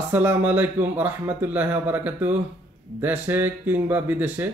আসসালামু আলাইকুম রহমতুল্লাহ বারাকাতু দেশে কিংবা বিদেশে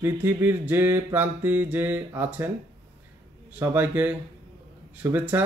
পৃথিবীর যে প্রান্তি যে আছেন, সবাইকে শুভেচ্ছা।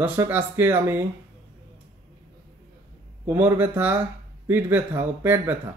দর্শক, আজকে আমি কোমর ব্যথা, পিঠ ব্যথা ও পেট ব্যথা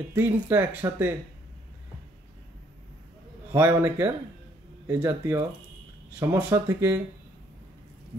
এই তিনটা একসাথে হয় অনেকের। এই জাতীয় সমস্যা থেকে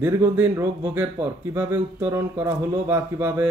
দীর্ঘদিন রোগ ভোগের পর কীভাবে উত্তরণ করা হলো বা কীভাবে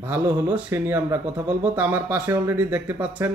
ভালো হলো সে নিয়ে আমরা কথা বলব। তো আমার পাশে অলরেডি দেখতে পাচ্ছেন।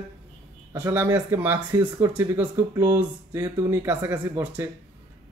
আসলে আমি আজকে মাস্ক ইউজ করছি বিকজ খুব ক্লোজ যেহেতু উনি কাছাকাছি বসছে।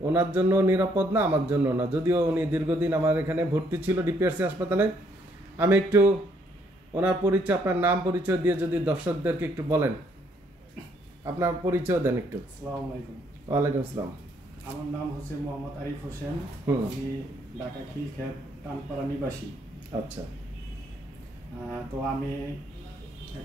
ওনার জন্য নিরাপদ না আমার জন্য না। যদিও উনি দীর্ঘদিন আমার এখানে ভর্তি ছিল ডিপিআরসি হাসপাতালে। আমি একটু ওনার পরিচয় আপনার নাম পরিচয় দিয়ে যদি দর্শকদেরকে একটু বলেন। আপনার পরিচয় দেন একটু। ওয়ালাইকুম আসসালাম। আমার নাম হচ্ছে মোহাম্মদ আরিফ হোসেন। আমি ঢাকা খিলখ্যাত টানপাড়া নিবাসী। আচ্ছা। তো আমি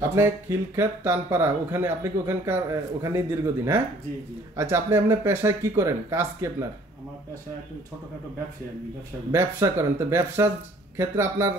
আপনি খিলখ্যাত টানপাড়া ওখানে আপনি কি ওখানকার ওখানেই দীর্ঘদিন হ্যাঁ? জি জি। আচ্ছা আপনি আপনার পেশায় কি করেন? কাজ কি আপনার? আমার পেশা একটু ছোটখাটো ব্যবসায়ী আমি ব্যবসা ব্যবসা করেন। তো ব্যবসার ক্ষেত্রে আপনার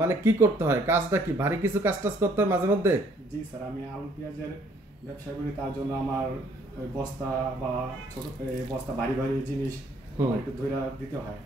মানে কি করতে হয়? কাজটা কি? ভারী কিছু কাজ টাজ করতে হয় মাঝে মধ্যে? জি স্যার আমি আলু পেঁয়াজের ব্যবসা করি তার জন্য আমার ওই বস্তা বা ছোট বস্তা ভারী ভারী জিনিস একটু ধরে দিতে হয়।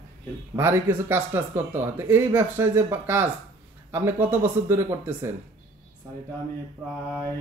ভারী কিছু কাজ টাজ করতে হয়। তো এই ব্যবসায় যে কাজ আপনি কত বছর ধরে করতেছেন? স্যার এটা আমি প্রায়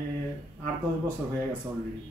আট দশ বছর হয়ে গেছে অলরেডি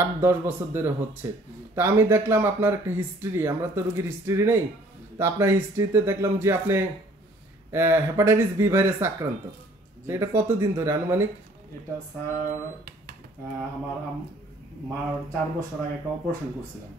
আট দশ বছর ধরে হচ্ছে। তা আমি দেখলাম আপনার একটা হিস্ট্রি আমরা তো রুগীর হিস্ট্রি নেই। তা আপনার হিস্ট্রিতে দেখলাম যে আপনি হেপাটাইটিস বি ভাইরাস আক্রান্ত। এটা কতদিন ধরে আনুমানিক? এটা স্যার আমার মার চার বছর আগে একটা অপারেশন করছিলাম।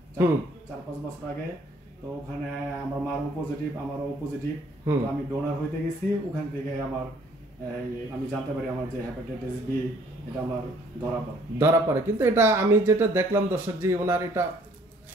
চার- পাঁচ বছর আগে। তো ওখানে আমার মার পজিটিভ আমারও পজিটিভ তো আমি ডোনার হইতে গেছি। ওখান থেকে আমার আমি জানতে পারি আমার যে হ্যাপাটাইটিস বি এটা আমার ধরা পড়ে। ধরা পড়ে। কিন্তু এটা আমি যেটা দেখলাম দর্শক জি ওনার এটা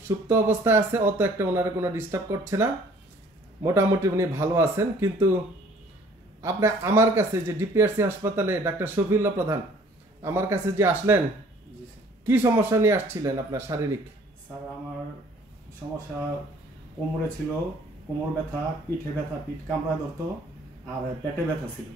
সুপ্ত অবস্থায় আছে অত একটা ওনার কোনো ডিস্টার্ব করছে না। মোটামুটি উনি ভালো আছেন। কিন্তু আপনি আমার কাছে যে ডিপিআরসি হাসপাতালে ডাক্তার শফিউল্লাহ প্রধান আমার কাছে যে আসলেন কি সমস্যা নিয়ে আসছিলেন আপনার শারীরিক? স্যার আমার সমস্যা কোমরে ছিল কোমর ব্যথা পিঠে ব্যথা পিঠ কামড়ায় ধরতো আর পেটে ব্যথা ছিল।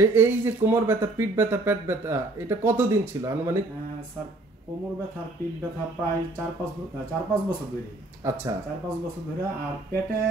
এই এই যে কোমর ব্যথা পিঠ ব্যথা পেট ব্যথা এটা কতদিন ছিল আনুমানিক? স্যার কোমর ব্যথা পিঠ ব্যথা প্রায় চার পাঁচ চার পাঁচ বছর ধরে। আচ্ছা। চার পাঁচ বছর ধরে আর পেটে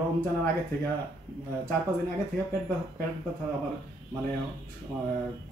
রমজানের আগে থেকে চার পাঁচ দিন আগে থেকে পেট ব্যথা পেট ব্যথা আবার মানে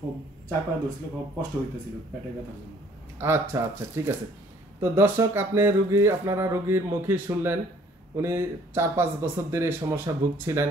খুব চাপায় ধরছিল খুব কষ্ট হইতেছিল পেটে ব্যথার জন্য। আচ্ছা আচ্ছা ঠিক আছে। তো দর্শক আপনি রুগী আপনারা রুগীর মুখে শুনলেন উনি চার পাঁচ বছর ধরে এই সমস্যা ভুগছিলেন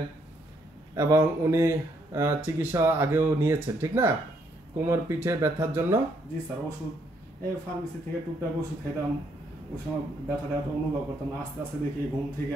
এবং উনি চিকিৎসা আগেও নিয়েছেন ঠিক না? কোমর পিঠে ব্যথার জন্য? জি স্যার ওষুধ এই ফার্মেসি থেকে টুকটাক ওষুধ খেতাম ওই সময় ব্যথাটা এত অনুভব করতাম না আস্তে আস্তে দেখি ঘুম থেকে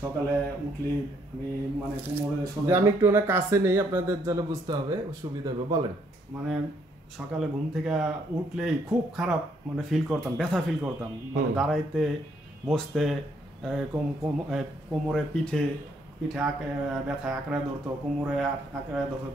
সকালে উঠলি আমি মানে কোমরে যে সোজা আমি একটু ওনার কাছে নেই আপনাদের জন্য বুঝতে হবে সুবিধা হবে বলেন। মানে সকালে ঘুম থেকে উঠলেই খুব খারাপ মানে ফিল করতাম ব্যথা ফিল করতাম। মানে দাঁড়াইতে বসতে কোমরে পিঠে পিঠে আঁক এ, ব্যথা আঁকড়ায় ধরতো কোমরে আঁক- আঁকড়ায় ধরতো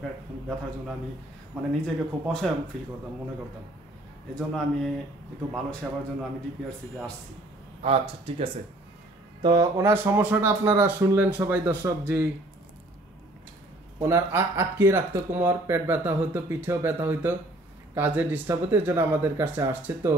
ব্যথার জন্য আমি মানে নিজেকে খুব অসহায় ফিল করতাম মনে করতাম। এই জন্য আমি একটু ভালো সেবার জন্য আমি ডিপিআরসিতে আসছি। আচ্ছা ঠিক আছে। তো ওনার সমস্যাটা আপনারা শুনলেন সবাই দর্শক, যে ওনার আটকিয়ে রাখতো কোমর, পেট ব্যথা হতো পিঠেও ব্যথা হইতো, কাজে ডিস্টার্ব হতো এর জন্য আমাদের কাছে আসছে। তো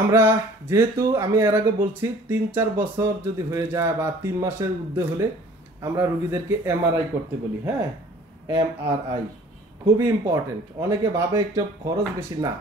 আমরা যেহেতু আমি এর আগে বলছি, তিন চার বছর যদি হয়ে যায় বা তিন মাসের ঊর্ধ্বে হলে আমরা রুগীদেরকে এমআরআই করতে বলি হ্যাঁ? এমআরআই খুবই ইম্পর্টেন্ট অনেকে ভাবে একটু খরচ বেশি, না,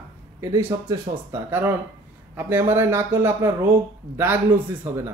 এটাই সবচেয়ে সস্তা। কারণ আপনি এমআরআই না করলে আপনার রোগ ডায়াগনোসিস হবে না।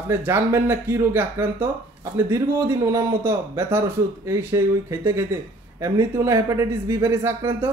আপনি জানবেন না কি রোগে আক্রান্ত। আপনি দীর্ঘদিন ওনার মতো ব্যথার ওষুধ এই সেই ওই খেতে খেতে এমনিতে ওনার হেপাটাইটিস বি ভাইরাস আক্রান্ত।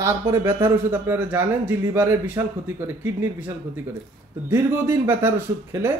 তারপরে ব্যথার ওষুধ আপনারা জানেন যে লিভারের বিশাল ক্ষতি করে কিডনির বিশাল ক্ষতি করে। তো দীর্ঘদিন ব্যথার ওষুধ খেলে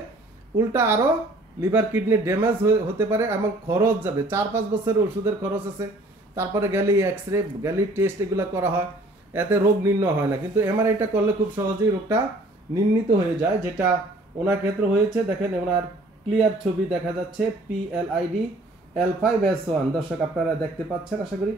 উল্টা আরও লিভার কিডনি ড্যামেজ হতে পারে এবং খরচ যাবে। চার পাঁচ বছরের ওষুধের খরচ আছে। তারপরে গেলি এক্স রে গেলি টেস্ট এগুলো করা হয়। এতে রোগ নির্ণয় হয় না। কিন্তু এমআরআইটা করলে খুব সহজেই রোগটা নির্ণীত হয়ে যায়, যেটা ওনার ক্ষেত্রে হয়েছে। দেখেন, ওনার ক্লিয়ার ছবি দেখা যাচ্ছে PLID L five S one দর্শক, আপনারা দেখতে পাচ্ছেন, আশা করি।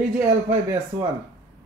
এই যে এল ফাইভ এস ওয়ান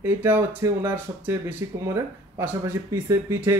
এইটা হচ্ছে ওনার সবচেয়ে বেশি কোমরের, পাশাপাশি পিছে পিঠে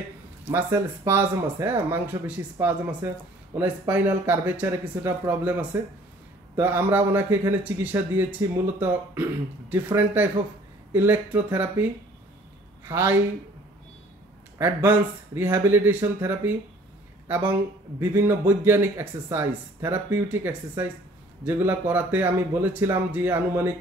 মাসেল স্পাজম আছে হ্যাঁ? মাংস বেশি স্পাজম আছে। ওনার স্পাইনাল কার্ভেচারে কিছুটা প্রবলেম আছে। তো আমরা ওনাকে এখানে চিকিৎসা দিয়েছি, মূলত different type of electrotherapy high advance rehabilitation therapy এবং বিভিন্ন বৈজ্ঞানিক এক্সারসাইজ থেরাপিউটিক এক্সারসাইজ যেগুলো করাতে আমি বলেছিলাম যে আনুমানিক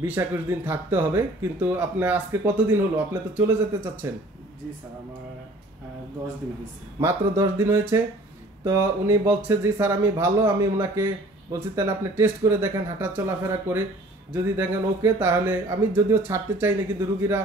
বিশ একুশ দিন থাকতে হবে। কিন্তু আপনি আজকে কতদিন হলো? আপনি তো চলে যেতে চাচ্ছেন। জি স্যার আমার আহ, দশ দিন হয়েছে। মাত্র দশ দিন হয়েছে। তো উনি বলছে যে স্যার আমি ভালো। আমি ওনাকে বলছি তাহলে আপনি টেস্ট করে দেখেন হাঁটা চলাফেরা করে। যদি দেখেন, ওকে তাহলে আমি যদিও ছাড়তে চাই না কিন্তু রুগীরা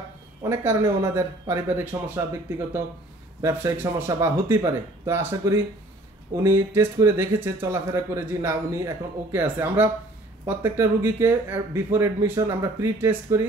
অনেক কারণে ওনাদের পারিবারিক সমস্যা, ব্যক্তিগত, ব্যবসায়িক সমস্যা বা হতেই পারে। তো আশা করি উনি টেস্ট করে দেখেছে, চলাফেরা করে যে না, উনি এখন ওকে আছে। আমরা প্রত্যেকটা রুগীকে বিফোর অ্যাডমিশন আমরা প্রি টেস্ট করি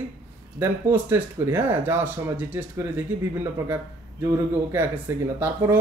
দেন পোস্ট টেস্ট করি। হ্যাঁ যাওয়ার সময় যে টেস্ট করে দেখি বিভিন্ন প্রকার যে রুগী ওকে আসছে কিনা। তারপরও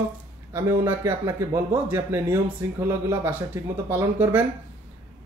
আমি ওনাকে, আপনাকে বলব যে আপনি নিয়ম শৃঙ্খলাগুলো বাসায় ঠিকমতো পালন করবেন।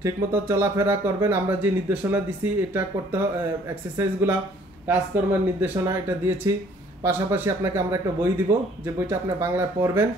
ঠিকমতো চলাফেরা করবেন। আমরা যে নির্দেশনা দিছি, এটা করতে এক্সারসাইজগুলা কাজকর্মের নির্দেশনা এটা দিয়েছি। পাশাপাশি আপনাকে আমরা একটা বই দিব, যে বইটা আপনি বাংলায় পড়বেন,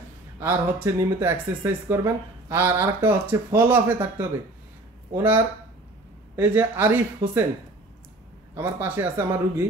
আর হচ্ছে নিয়মিত এক্সারসাইজ করবেন। আর আরেকটা হচ্ছে ফলো আপে থাকতে হবে। ওনার এই যে আরিফ হোসেন, আমার পাশে আছে আমার রুগী।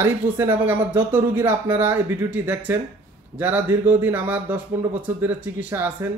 আরিফ হোসেন এবং আমার যত রুগীরা আপনারা এই ভিডিওটি দেখছেন, যারা দীর্ঘদিন আমার দশ পনেরো বছর ধরে চিকিৎসা আছেন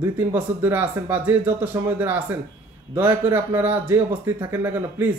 দুই, তিন বছর ধরে আছেন বা যে যত সময় ধরে আছেন, দয়া করে আপনারা যে অবস্থায় থাকেন না কেন প্লিজ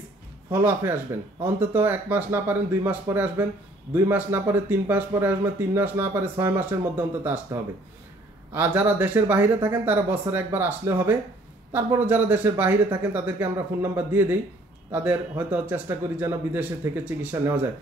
ফলো আপে আসবেন। অন্তত এক মাস না পারেন, দুই মাস পরে আসবেন। দুই মাস না পারে, তিন মাস পরে আসবেন, তিন মাস না পারে, ছয় মাসের মধ্যে অন্তত আসতে হবে। আর যারা দেশের বাইরে থাকেন, তারা বছরে একবার আসলে হবে। তারপরও যারা দেশের বাইরে থাকেন, তাদেরকে আমরা ফোন নাম্বার দিয়ে দিই। তাদের হয়তো চেষ্টা করি যেন বিদেশে থেকে চিকিৎসা নেওয়া যায়।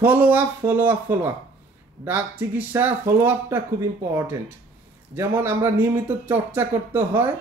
Follow up follow up follow up ডাক, চিকিৎসা ফলো আপটা খুব ইম্পর্টেন্ট যেমন আমরা নিয়মিত চর্চা করতে হয়,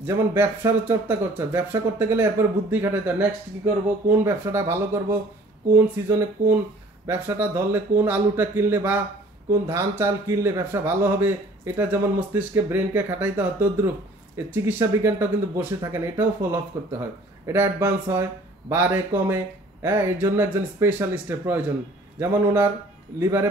যেমন ব্যবসারও চর্চা করতে হয়। ব্যবসা করতে গেলে এরপরে বুদ্ধি খাটাইতে হয়। নেক্সট কী করব? কোন ব্যবসাটা ভালো করব? কোন সিজনে কোন ব্যবসাটা ধরলে কোন আলুটা কিনলে বা কোন ধান, চাল কিনলে ব্যবসা ভালো হবে? এটা যেমন মস্তিষ্কে ব্রেনকে খাটাইতে হয় তদ্রুপ। এর চিকিৎসা বিজ্ঞানটাও কিন্তু বসে থাকে না। এটাও ফলো আপ করতে হয়। এটা অ্যাডভান্স হয়, বাড়ে, কমে। হ্যাঁ এর জন্য একজন স্পেশালিস্টের প্রয়োজন। যেমন ওনার লিভারের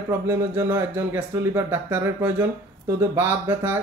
প্রবলেমের জন্য একজন গ্যাস্ট্রো লিভার ডাক্তারের প্রয়োজন। তো বাত ব্যথা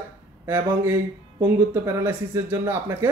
এবং এই পঙ্গুত্ব প্যারালাইসিসের জন্য আপনাকে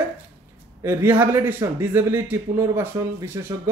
রিহ্যাবিলিটেশন ডিসেবিলিটি পুনর্বাসন বিশেষজ্ঞ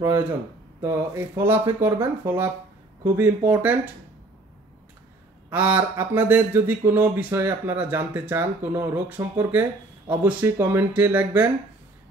প্রয়োজন। তো এই ফলো আপে করবেন ফলো আপ খুবই ইম্পর্ট্যান্ট আর আপনাদের যদি কোনো বিষয়ে আপনারা জানতে চান, কোনো রোগ সম্পর্কে, অবশ্যই কমেন্টে লিখবেন।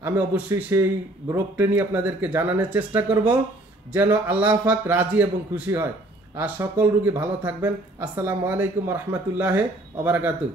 আমি অবশ্যই সেই রোগটা নিয়ে আপনাদেরকে জানানোর চেষ্টা করব, যেন আল্লাহ পাক রাজি এবং খুশি হয়। আর সকল রুগী ভালো থাকবেন। আসসালামু আলাইকুম রহমতুল্লাহ ওবরাকাতু